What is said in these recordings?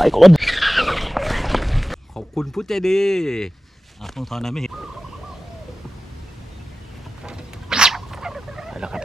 ไปก่อนขอบคุณพุทธใจดีอะต้องถอนนะไม่เห็นไปแล้วครับ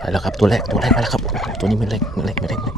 ไปแล้วครับตัวแรกตัวแรกไปแล้วครับ ตัวนี้ไม่เล็กไม่เล็กไม่เล็กไม่เล็ก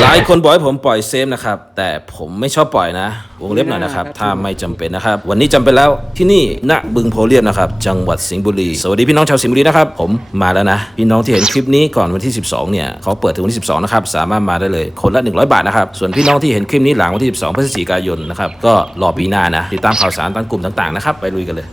หลายคนบอกให้ผมปล่อยเซฟนะครับ แต่ผมไม่ชอบปล่อยนะ วงเล็บหน่อยนะครับ ถ้าไม่จำเป็นนะครับ วันนี้จำเป็นแล้วที่นี่ณบึงโพเรียมนะครับ จังหวัดสิงห์บุรี สวัสดีพี่น้องชาวสิงห์บุรีนะครับ ผมมาแล้วนะ พี่น้องที่เห็นคลิปนี้ก่อนวันที่ 12 เนี่ยเขาเปิดถึงวันที่ 12 นะครับ สามารถมาได้เลย คนละ 100 บาทนะครับ ส่วนพี่น้องที่เห็นคลิปนี้หลังวันที่ 12 พฤศจิกายนนะครับ ก็รอปีหน้านะ ติดตามข่าวสารตามกลุ่มต่างๆนะครับ ไปลุยกันเลย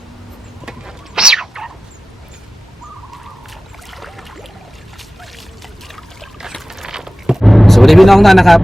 วัสดีพี่น้องท่านนะครับ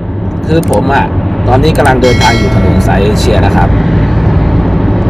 คือผมอะตอนนี้กำลังเดินทางอยู่ถนนสายเอเชียนะครับ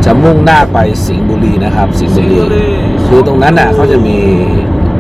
จะมุ่งหน้าไปสิงห์บุรีนะครับ สิงห์บุรีคือตรงนั้นน่ะเขาจะมี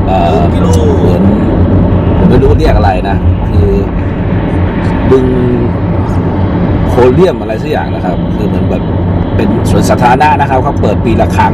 เอ่อเหมือนผมไม่รู้เรียกอะไรนะ คือบึงโคเลียมอะไรสักอย่างนะครับ คือเหมือนแบบเป็นสวนสาธารณะนะครับเขาเปิดปีละครั้ง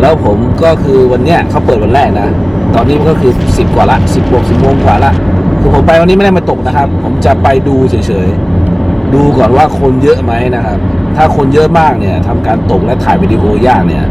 แล้วผมก็คือวันเนี้ยเขาเปิดวันแรกนะ ตอนนี้มันก็คือสิบกว่าละสิบโมงสิบโมงกว่าละ คือผมไปวันนี้ไม่ได้มาตกนะครับ ผมจะไปดูเฉยๆ ดูก่อนว่าคนเยอะไหมนะครับ ถ้าคนเยอะมากเนี่ยทำการตกและถ่ายวิดีโอยากเนี่ย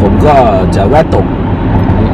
ผมก็จะแวะตก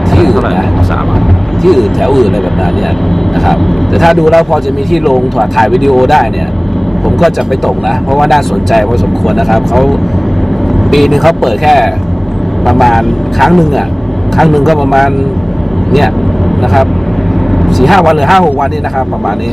ที่อื่นนะสามที่อื่นแถวอื่นอะไรแบบนั้นเนี่ยนะครับ แต่ถ้าดูแล้วพอจะมีที่ลงถ่ายถ่ายวิดีโอได้เนี่ย ผมก็จะไปตกนะ เพราะว่าน่าสนใจพอสมควรนะครับเขาปีหนึงเขาเปิดแค่ประมาณครั้งหนึ่งอะ ครั้งหนึ่งก็ประมาณเนี่ยนะครับ สี่ห้าวันหรือห้าหกวันนี่นะครับ ประมาณนี้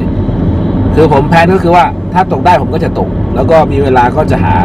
คือผมแพลนก็คือว่าถ้าตกได้ผมก็จะตก แล้วก็มีเวลาก็จะหา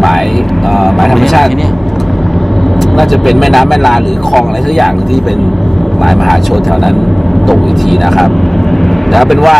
หมายเอ่อหมายธรรมชาติเนี่ยน่าจะเป็นแม่น้ำแม่ลาหรือคลองอะไรสักอย่างหนึ่งที่เป็นหมายมหาชนแถวนั้นตกอีกทีนะครับแต่เอาเป็นว่า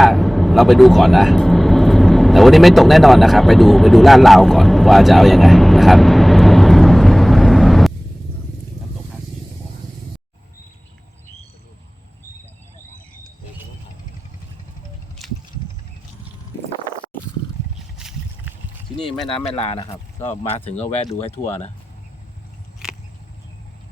เราไปดูก่อนนะ แต่วันนี้ไม่ตกแน่นอนนะครับ ไปดูไปดูลาดราวก่อนว่าจะเอาอยัางไงนะครับ นี่แม่น้ำแม่ลานะครับ ก็มาถึงก็แวะดูให้ทั่วนะ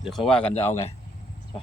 เดี๋ยวเขาว่ากันจะเอาไงไป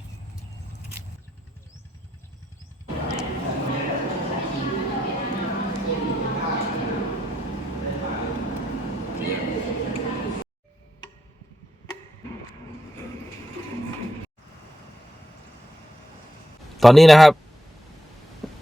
ตอนนี้นะครับ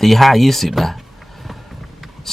ตีห้ายี่สิบนะ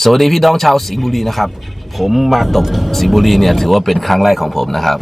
สวัสดีพี่น้องชาวสิงห์บุรีนะครับ ผมมาตกสิงห์บุรีเนี่ยถือว่าเป็นครั้งแรกของผมนะครับ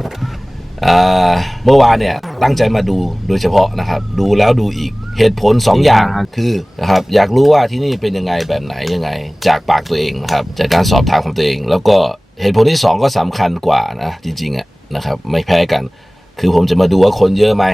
เมื่อวานเนี่ยตั้งใจมาดูโดยเฉพาะนะครับ ดูแล้วดูอีกเหตุผล 2 อย่างคือนะครับอยากรู้ว่าที่นี่เป็นยังไงแบบไหนยังไง จากปากตัวเองนะครับจากการสอบถามของตัวเอง แล้วก็เหตุผลที่ 2 ก็สำคัญกว่านะจริงๆอะนะครับไม่แพ้กัน คือผมจะมาดูว่าคนเยอะไหม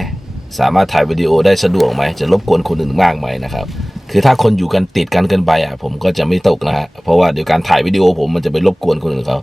สามารถถ่ายวิดีโอได้สะดวกไหมจะรบกวนคนอื่นมากไหมนะครับ คือถ้าคนอยู่กันติดกันเกินไปอะ ผมก็จะไม่ตกนะฮะเพราะว่าเดี๋ยวการถ่ายวิดีโอผมมันจะไปรบกวนคนอื่นเขา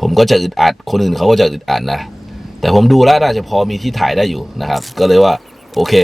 ผมก็จะอึดอัดคนอื่นเขาก็จะอึดอัดนะแต่ผมดูแล้วน่าจะพอมีที่ถ่ายได้อยู่นะครับ ก็เลยว่า โอเค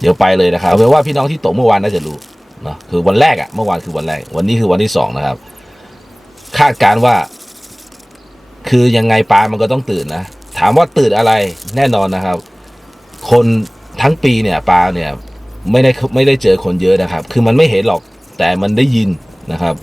เดี๋ยวไปเลยนะครับเอาเป็นว่าพี่น้องที่ตกเมื่อวานน่าจะรู้เนะคือวันแรกอะเมื่อวานคือวันแรก วันนี้คือวันที่สองนะครับ คาดการว่า คือยังไงปลามันก็ต้องตื่นนะถามว่าตื่นอะไรแน่นอนนะครับ คนทั้งปีเนี่ยปลาเนี่ย ไม่ได้ไม่ได้เจอคนเยอะนะครับ คือมันไม่เห็นหรอกแต่มันได้ยินนะครับ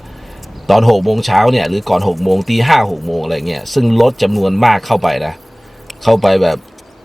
ตอนหกโมงเช้าเนี่ยหรือก่อนหกโมงตีห้าหกโมงอะไรเงี้ยซึ่งลดจำนวนมากเข้าไปนะเข้าไปแบบ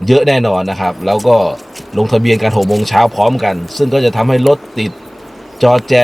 เยอะแน่นอนนะครับ แล้วก็ลงทะเบียนกันหกโมงเช้าพร้อมกัน ซึ่งก็จะทำให้รถติดจอแจ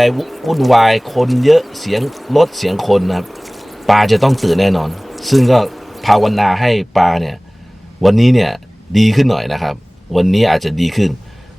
วุ่นวายคนเยอะเสียงรถเสียงคนนะครับปลาจะต้องตื่นแน่นอน ซึ่งก็ภาวนาให้ปลาเนี่ย วันนี้เนี่ยดีขึ้นหน่อยนะครับ วันนี้อาจจะดีขึ้น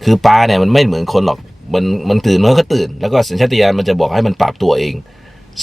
คือปลาเนี่ยมันไม่เหมือนคนหรอก มันมันตื่นมันก็ตื่น แล้วก็สัญชาตญาณมันจะบอกให้มันปรับตัวเอง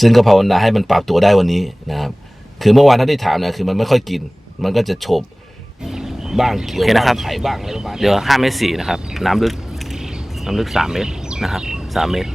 ซึ่งก็ภาวนาให้มันปรับตัวได้วันนี้นะครับ คือเมื่อวานท่านที่ถามเนี่ยคือมันไม่ค่อยกิน มันก็จะโฉบบ้างเกี่ยวโอเคนะครับบ้างไถบ้างอะไรประมาณนี้ เดี๋ยวห้าเมตรสี่นะครับ น้ำลึก น้ำลึกสามเมตรนะครับสามเมตร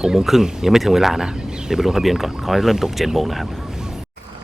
หกโมงครึ่งยังไม่ถึงเวลานะ เดี๋ยวไปลงทะเบียนก่อนเขาให้เริ่มตกเจ็ดโมงนะครับ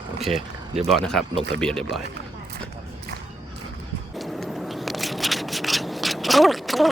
โอเค เรียบร้อยนะครับ ลงทะเบียนเรียบร้อย อัน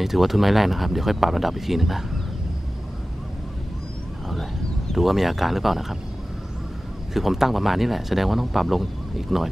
นี้ถือว่าทุนไม้แรกนะครับ เดี๋ยวค่อยปรับระดับอีกทีนึงนะ ดูว่ามีอาการหรือเปล่านะครับ คือผมตั้งประมาณนี้แหละ แสดงว่าต้องปรับลงอีกหน่อย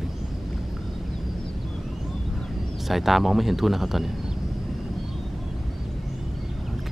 สายตามองไม่เห็นทุนนะครับตอนนี้เค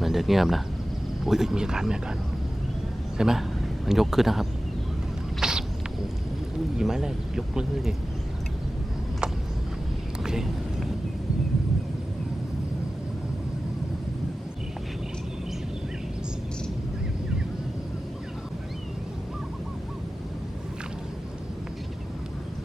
มันจะเงียบนะอุ้ยอ้ยมีอาการมีอาการใช่ไหมมันยกขึ้นนะครับอุ้ยไม้แรกยกเลยดิโอ เค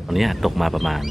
ตอนนี้ตกมาประมาณ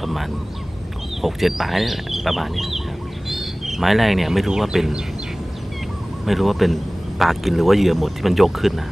ประมาณหกเจ็ดไม้เนี่แหละประมาณนี้ครับ ไม้แรกเนี่ยไม่รู้ว่าเป็น ไม่รู้ว่าเป็นปลากินหรือว่าเหยื่อหมดที่มันยกขึ้นนะ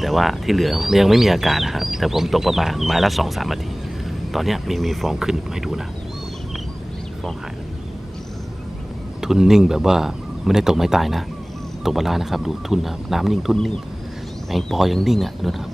แต่ว่าที่เหลือยังไม่มีอาการนะครับ แต่ผมตกประมาณไม้ละสองสามนาที ตอนนี้มีมีฟองขึ้นให้ดูนะ ฟองหายแล้วทุนนิ่งแบบว่าไม่ได้ตกไม้ตายนะ ตกปลานะครับ ดูทุนนะครับน้ำนิ่งทุนนิ่งแมงปอยังนิ่งอะดูนะครับ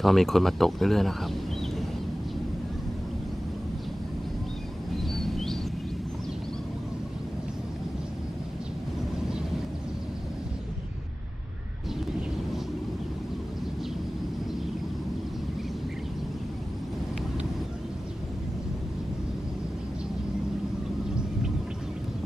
ก็มีคนมาตกเรื่อยๆนะครับ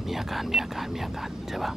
มีอา การมีอาการมีอาการใช่ปะ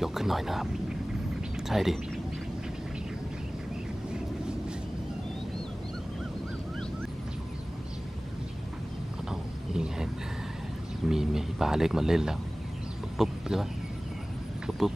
ยกขึ้นหน่อยนะครับ ใช่ดิเอานี่ไงมีมีปลาเล็กมาเล่นแล้ว ปุ๊บใช่ปะปุ๊บปุ๊บ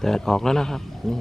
แดด ออกแล้วนะครับ นี่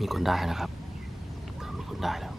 มีคนได้นะครับ มีคนได้แล้ว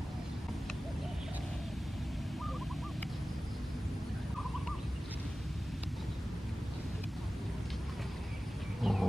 โอ้โห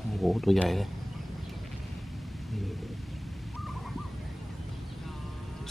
โอ้โห ตัวใหญ่เลย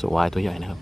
สวายตัวใหญ่นะครับ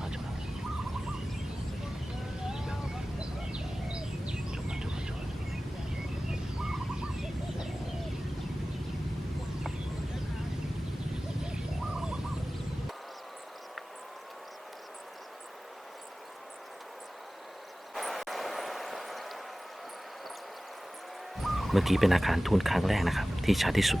เมื่อกี้เป็นอาการทุนครั้งแรกนะครับ ที่ชัดที่สุด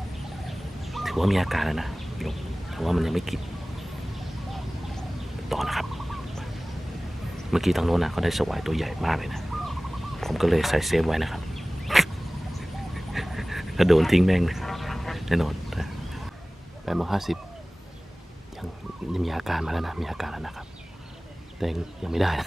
ถือว่ามีอาการแล้วนะยกแต่ว่ามันยังไม่กินต่อนะครับ เมื่อกี้ทางโน้นนะเขาได้สวายตัวใหญ่มากเลยนะ ผมก็เลยใส่เซฟไว้นะครับกระโดนทิ้งแม่งแน่นอนนะแปดโมงห้าสิบยังยังมีอาการมาแล้วนะ มีอาการแล้วนะครับ แต่ยังยังไม่ได้นะ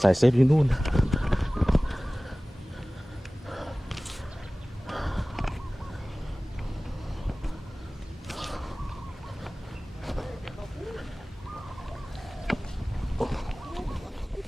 ใส่เซฟอยู่นู่น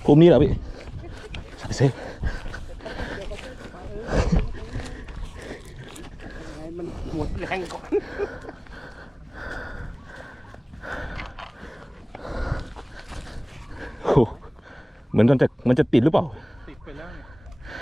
ภูมินี้เหรอพี่ใส่เซฟมันหมดแรงก่อน โอ้โหเห มือนมันจะมันจะติดหรือเปล่า ติดไปแล้วเนี่ย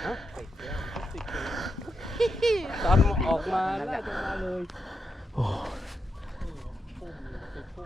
ฮะติดแล้วติดไปแล้วตอนออกมาแรกจะมาเลย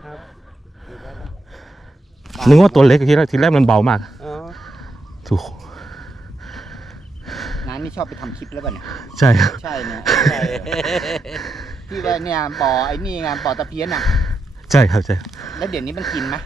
ครับนึกว่าตัวเล็กทีแรกทีแรกมันเบามากอ๋อถูกน้านี่ชอบไปทำคลิปแล้วป่ะเนี่ยใช่ครับใช่เนี่ยใช่ที่ว่าเนี่ยบ่อไอ้นี่ไงบ่อตะเพียนอะ ใช่ครับใช่แล้วเดี๋ยวนี้มันกินไหม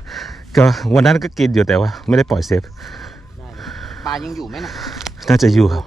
ก็วันนั้นก็กินอยู่แต่ว่าไม่ได้ปล่อยเซฟปลายังอยู่ไหมน่ะน่าจะอยู่ครับ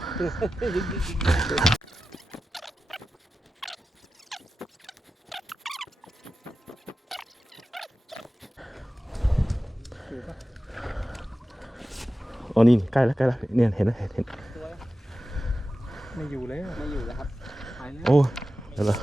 อ๋อนี่ใกล้แล้วใกล้แล้วเนี่ยเห็นแล้วเห็นเห็นไม่อยู่แล้วไม่อยู่แล้วครับหายแล้วโอ้เดี๋ยวละ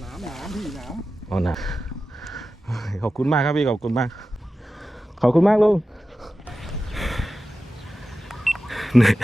หนามหนามพี่หนามอ๋อนะ ขอบคุณมากครับพี่ขอบคุณมาก ขอบคุณมากลุงเหนื่อย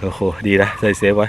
โอ้โหดีนะใส่เซฟไว้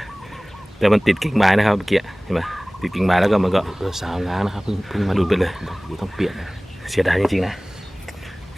แต่มันติดกิ่งไม้นะครับเมื่อกี้เห็นไหมติดกิ่งไม้แล้วก็มันก็เออสาวง้างนะครับเพิ่งเพิ่งมาดูดไปเลยอยู่ต้องเปลี่ยนนะเสียดายจริงๆนะ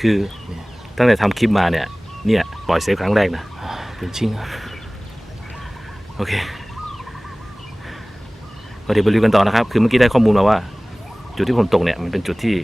คือตั้งแต่ทำคลิปมาเนี่ย เนี่ยปล่อยเซฟครั้งแรกนะเป็นจริงครับโอเคก็เดี๋ยวไปดูกันต่อนะครับ คือเมื่อกี้ได้ข้อมูลมาว่า จุดที่ผมตกเนี่ยมันเป็นจุดที่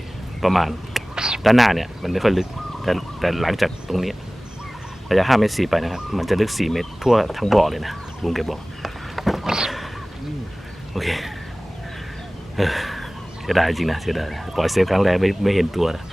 ประมาณด้านหน้าเนี่ยมันไม่ค่อยลึก แต่แต่หลังจากตรงนี้ระยะ5เมตร4ไปนะครับมันจะลึก 4 เมตรทั่วทั้งบ่อเลยนะลุงแกบอกโอเคเออเสียดายจริงนะเสียดายปล่อยเซฟครั้งแรกไม่ไม่เห็นตัวนะ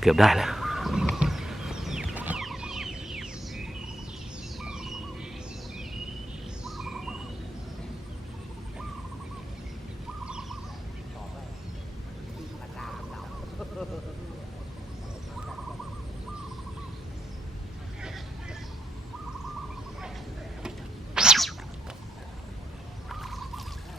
เกือบได้แล้ว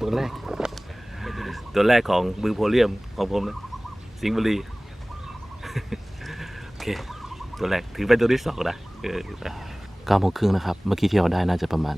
ตัวแรก ตัวแรกของมือโพเลียมของผมนะ สิงห์บุรี โอเค ตัวแรกถือเป็นตัวที่สองนะเก้าโมงครึ่งนะครับ เมื่อกี้ที่เราได้น่าจะประมาณ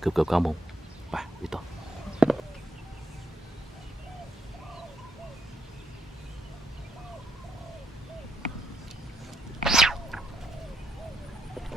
เกือบเกือบเก้าโมงไปไปต่อ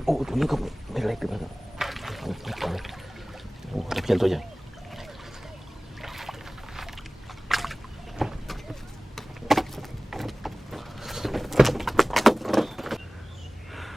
โอ้ตัวนี้ก็ไม่เล็กนะครับโอ้ตะ เพียนตัวใหญ่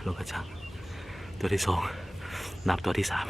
ลงกระชัง ตัวที่สองนับตัวที่สาม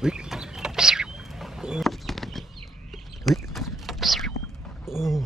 เฮ้ยเฮ้ยอืม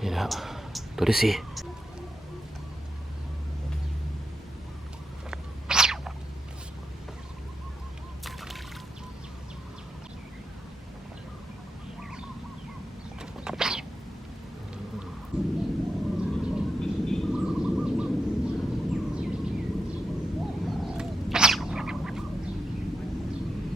นี่นะครับ ตัวที่สี่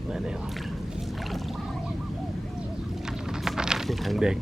มาแล้ว ทั้งเด็ก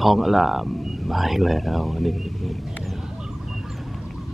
ทองอลามมาอีกแล้วอันนี้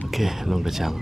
โอเคลงกระชัง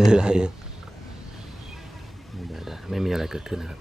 ได้ได้ได้ไม่มีอะไรเกิดขึ้นนะครับ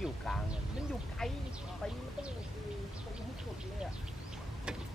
อยู่กลางเนี่ยมันอยู่ไกลไปต้องไปให้สุดเลยอะ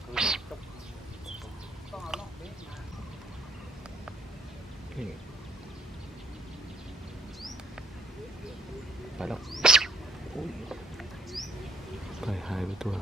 คือต้องต้องเอาล็อกเบสมา ไปแล้วไปหายไปตัว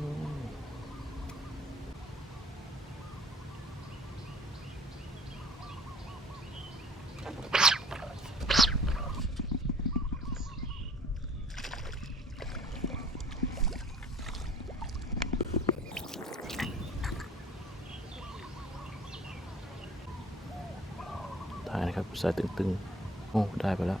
ถ่าย นะครับสายตึงๆโอ้ได้ไปแล้ว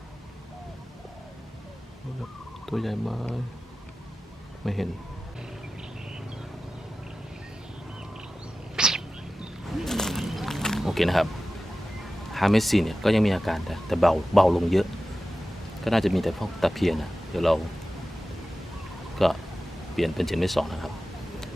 ตัวใหญ่มากไม่เห็นโอเคนะครับฮาเมสซีเนี่ยก็ยังมีอาการแต่แต่เบาเบาลงเยอะ ก็น่าจะมีแต่พวกตะเพียนนะเดี๋ยวเรา ก็เปลี่ยนเป็นเจ็ดเมตรสองนะครับ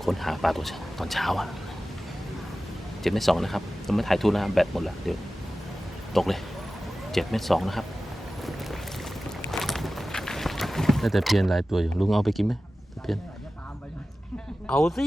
ค้นหาปลาตัวเช้าตอนเช้าอะเจ็ดเมตรสองนะครับต้องมาถ่ายทุนแล้วแบตหมดแล้วเดี๋ยว ตกเลยเจ็ดเมตรสองนะครับได้แต่เพียนหลายตัวอยู่ลุงเอาไปกินไหมตะเพียนเอาสิ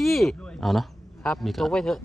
เอาเนาะครับมีครับตกไว้เถอะ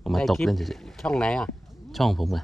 เอามาได้ตกคลิปเล่นเฉยช่องไหนอะๆช่องผมไง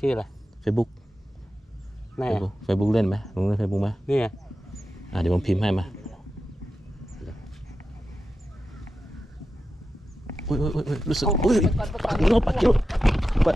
ชื่ออะไรเฟซบุ๊กแม่เฟซบุ๊กเฟซบุ๊กเล่นไหมลุงเล่นเฟซบุ๊กไหมเนี่ยอะเดี๋ยวผมพิมพ์ให้มาอุ้ยอุ้ยอุ้ยอุ้ยรู้สึกอุ้ยปัดกิโลปัดกิโลปัด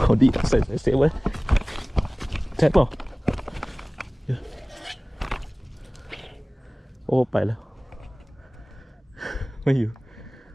เขาดีใส่ใส่เซฟไว้แท็กเปล่าเดี๋ยวโอ้ ไปแล้ว ไม่อยู่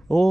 โอ้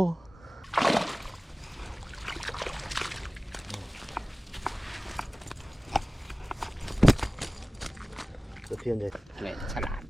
ตะเพียนใหญ่แม่ฉลาด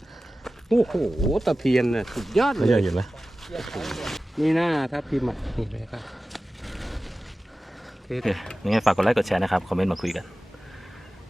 โอ้โห ตะเพียนน่ะสุดยอดไม่เลใช่ยเห็นไหมนี่หน้าถ้าพิมพ์อะนี่เลยครับเทสโอยังไงฝากกดไลค์กดแชร์นะครับ คอมเมนต์มาคุยกัน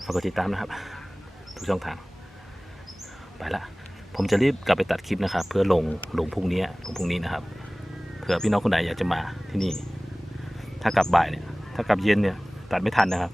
ฝากกดติดตามนะครับ ทุกช่องทาง ไปละ ผมจะรีบกลับไปตัดคลิปนะครับ เพื่อลงลงพรุ่งนี้ลงพรุ่งนี้นะครับ เผื่อพี่น้องคนไหนอยากจะมาที่นี่ ถ้ากลับบ่ายเนี่ย ถ้ากลับเย็นเนี่ย ตัดไม่ทันนะครับ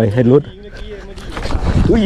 ไม่ให้รุดอุ้ย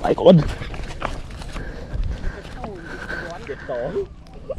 ไปก่อน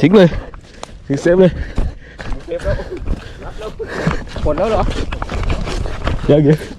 ทิ้งเลยทิ้งเซฟเลยหมดแล้วเหรอยังยัง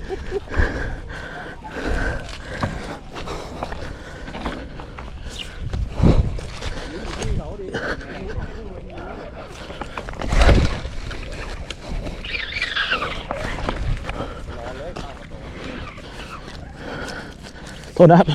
โทษนะครับ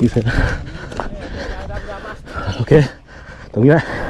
ดีเสร็จโอเค ตรงนี้แหละ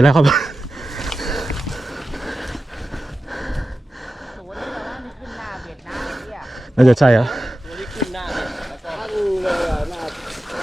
เหนื่อยแล้วครับตัวนี้แต่ว่านี่ขึ้นหน้าเบ็ดนะไอ้เหี้ยน่าจะใช่เหรอตัวนี้ขึ้นหน้าเนี่ยแล้วก็ตั้งเลยอะหน้า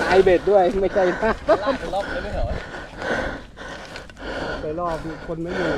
ตายเบ็ดด้วยไม่ใช่หน้าลากไปรอบเลยไม่เหรอไปรอบคนไม่อยู่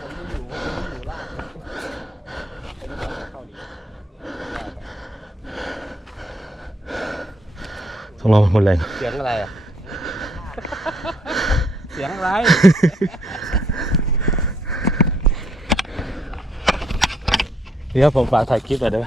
คนไม่อยู่คนไม่อยู่ลากเข้าดีต้องลองหมดแรงเสียงอะไรอะเสียงอะไรนี่ครับผมฝากถ่ายคลิปหน่อยได้ไหม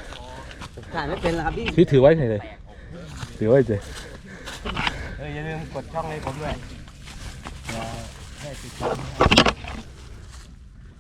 ถ่ายไม่เป็นแล้วครับพี่พี่ถือไว้หน่อยเลยถือไว้เลยเอออย่าลืมกดช่องให้ผมด้วย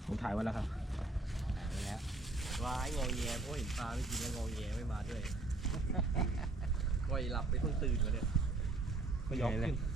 ผมถ่ายไว้แล้วครับว้ายงอแงเพราะเห็นปลาไม่กินแล้วงอแงไม่มาด้วยก้อยหลับไปเพิ่งตื่นมาเนี่ยไม่ยอมขึ้น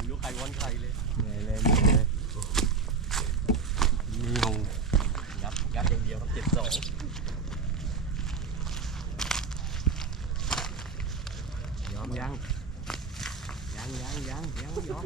ไม่รู้ใครวอนใครเลยเหนื่อยเลยเหนื่อยเลยมีหงยับยับอย่างเดียวครับเจ็ดสองยอมยังยังยังยังยังไม่ยอม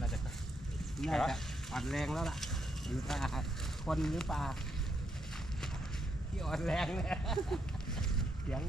น่าจะน่าจะอ่อนแรงแล้วล่ะหรือปลาคนหรือปลาที่อ่อนแรงเนี่ยเสียง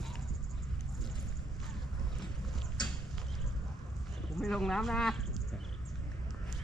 ผม ไม่ลงน้ำนะ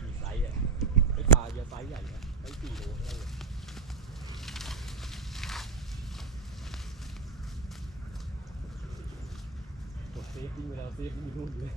มีไซส์อะไอ้ปลาเยอะไซส์ใหญ่นะไซส์สี่โลนั่นเลยกดเซฟทิ้งไปแล้วเซฟทิ้งอยู่นเลย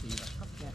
สีแบบครับแกย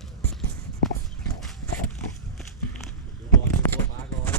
ดูบอลดูตัวปลาก่อน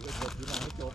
เดี๋ยวจบดูหน่อยให้จบ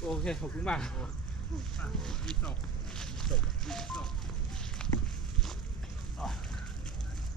โอ เคขอบคุณมาก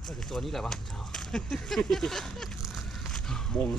ก็จะตัวนี้แหละวะเช้าวง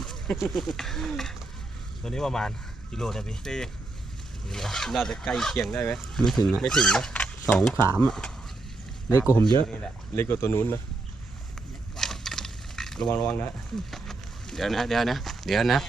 ตัวนี้ประมาณกิโลนะพี่ตีน่าจะใกล้เคียงได้ไหมไม่ถึงนะไม่ถึงนะสองสามอะเล็กกว่าผมเยอะนี่แหละเล็กกว่าตัวนู้นนะระวังระวังนะ เดี๋ยวนะ เดี๋ยวนะ เดี๋ยวนะ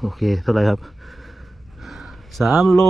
โอเค เท่าไหร่ครับสามโล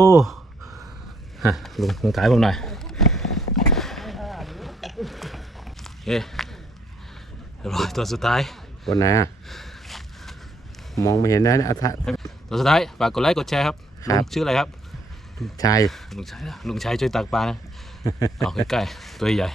ฮะลุงลงถ่ายผมหน่อยโอเคเรียบร้อยตัวสุดท้ายวันไหนอะมองไม่เห็นนะอัฐะตัวสุดท้ายฝากกดไลค์กดแชร์ครับครับลุงชื่ออะไรครับ ชาย ลุงชัยนะลุงชัยช่วยตักปลานะ เอาใกล้ๆตัวใหญ่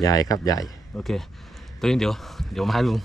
ใหญ่ครับใหญ่โอเค ตัวนี้เดี๋ยวเดี๋ยวมาให้ลุง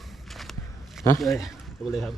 ฮะเลยลุงไปเลยครับ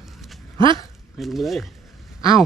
ฮะ ให้ลุงไปเลย อ้าว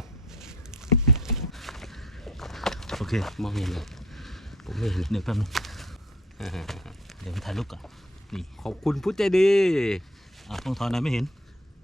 โอเค มองไม่เห็นเลย ผมไม่เห็นเดี๋ยวแป๊บนึงเดี๋ยวผมถ่ายรูปก่อนขอบคุณผู้ใจดีอะต้องถอนหน่อยไม่เห็น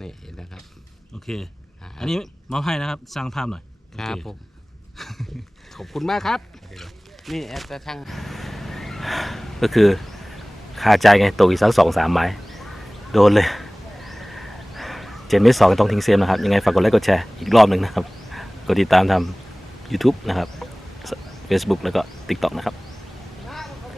นี่เห็นนะครับ โอเค อันนี้มอบให้นะครับ สร้างภาพหน่อย ครับโอเผม ขอบคุณมากครับ นี่แอดกระทั่งก็คือคาใจไงตกอีกสักสองสามไม้ โดนเลย เจนเมสสองต้องทิ้งเซมนะครับ ยังไงฝากกดไลค์กดแชร์อีกรอบหนึ่งนะครับ กดติดตามทำ YouTube นะครับ Facebook แล้วก็ TikTok นะครับ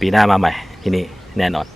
ปีหน้ามาใหม่ที่นี่แน่นอน